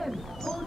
Ten, four,